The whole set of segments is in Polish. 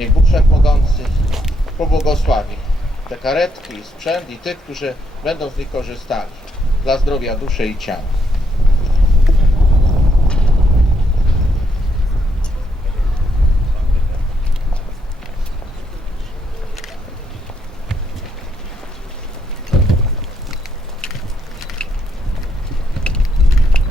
Niech Bóg Wszechmogący pobłogosławi te karetki, i sprzęt i tych, którzy będą z nich korzystali dla zdrowia duszy i ciała.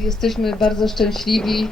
Jesteśmy bardzo szczęśliwi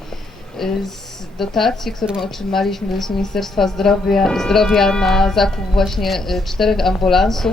y, z dotacji, którą otrzymaliśmy z Ministerstwa Zdrowia, Zdrowia na zakup właśnie y, czterech ambulansów.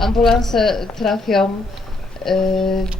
Ambulanse trafią y,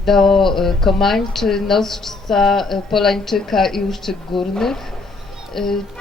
do Komańczy, Noszca, y, Polańczyka i Uszczyk Górnych,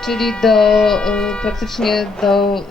czyli do praktycznie do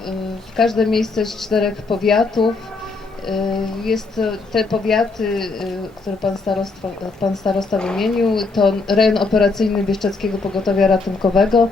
w każde miejsce z czterech powiatów. Y, Jest to, te powiaty, y, które pan starosta, pan starosta wymienił, to rejon operacyjny Bieszczadzkiego Pogotowia Ratunkowego,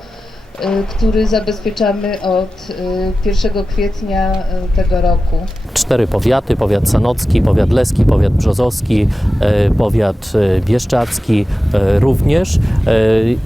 który zabezpieczamy od y, 1 kwietnia y, tego roku. cztery powiaty, powiat sanocki, powiat leski, powiat brzozowski, powiat bieszczacki również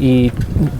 i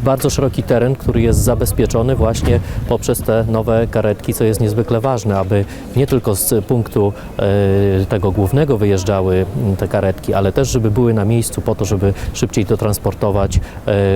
bardzo szeroki teren, który jest zabezpieczony właśnie poprzez te nowe karetki, co jest niezwykle ważne, aby nie tylko z punktu tego głównego wyjeżdżały m, te karetki, ale też żeby były na miejscu po to, żeby szybciej dotransportować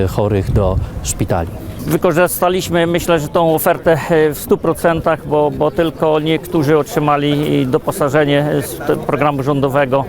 chorych do szpitali. Wykorzystaliśmy, myślę, że tą ofertę e, w 100%, bo, bo tylko niektórzy otrzymali doposażenie z programu rządowego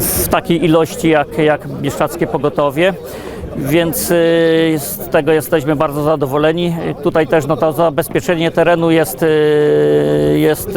w takiej ilości jak, jak Pogotowie. Więc e, z tego jesteśmy bardzo zadowoleni. Tutaj też no, to zabezpieczenie terenu jest, e, jest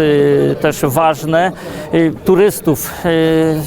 e, też ważne. Turystów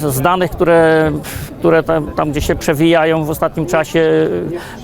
z danych, które, które tam, tam gdzie się przewijają w ostatnim czasie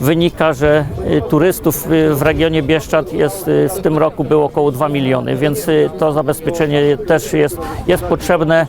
wynika, że turystów w regionie Bieszczad jest w tym roku było około 2 miliony, więc to zabezpieczenie też jest, jest potrzebne,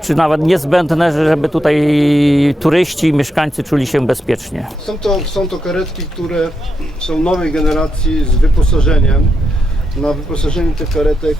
czy nawet niezbędne, żeby tutaj turyści i mieszkańcy czuli się bezpiecznie. Są to, są to karetki, które są nowej generacji z wyposażeniem. Na wyposażeniu tych karetek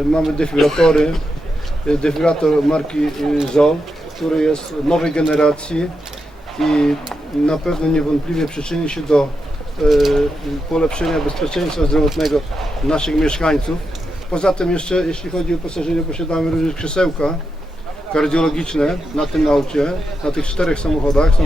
e, mamy defibrilatory. E, Defibrilator marki e, ZOL, który jest nowej generacji i na pewno niewątpliwie przyczyni się do polepszenia bezpieczeństwa zdrowotnego naszych mieszkańców. Poza tym jeszcze, jeśli chodzi o wyposażenie, posiadamy również krzesełka kardiologiczne na tym aucie, na tych czterech samochodach są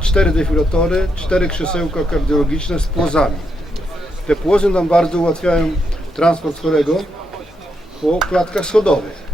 cztery defibrilatory, cztery krzesełka kardiologiczne z płozami. Te płozy nam bardzo ułatwiają transport chorego po klatkach schodowych.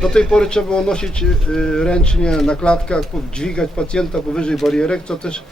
Do tej pory trzeba było nosić y, ręcznie na klatkach, dźwigać pacjenta powyżej barierek, co też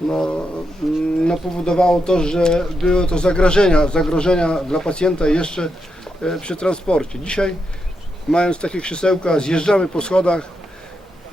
no, mm, no, powodowało to, że były to zagrożenia, zagrożenia dla pacjenta jeszcze e, przy transporcie. Dzisiaj mając takie krzesełka zjeżdżamy po schodach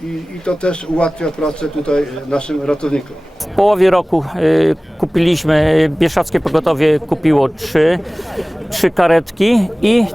i, i to też ułatwia pracę tutaj naszym ratownikom. W połowie roku y, kupiliśmy, Bieszczackie Pogotowie kupiło trzy, trzy karetki i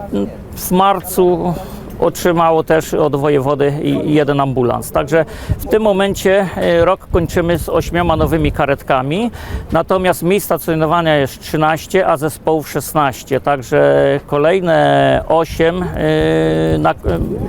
w marcu otrzymało też od wojewody jeden ambulans. Także w tym momencie y, rok kończymy z ośmioma nowymi karetkami, natomiast miejsc stacjonowania jest 13, a zespołów 16. Także kolejne 8 y, na, y,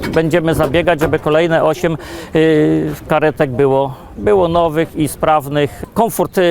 będziemy zabiegać, żeby kolejne 8 y, karetek było, było nowych i sprawnych. Komfort y,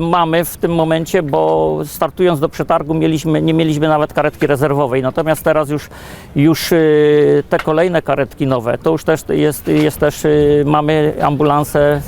mamy w tym momencie, bo startując do przetargu mieliśmy, nie mieliśmy nawet karetki rezerwowej, natomiast teraz już, już y, te kolejne karetki nowe, to już też jest, jest też, y, mamy ambulanse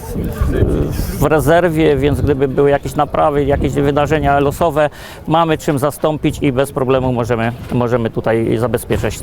w, rezerwie, więc gdyby były jakieś naprawy, jakieś wydarzenia losowe, mamy czym zastąpić i bez problemu możemy, możemy tutaj zabezpieczać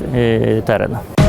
teren.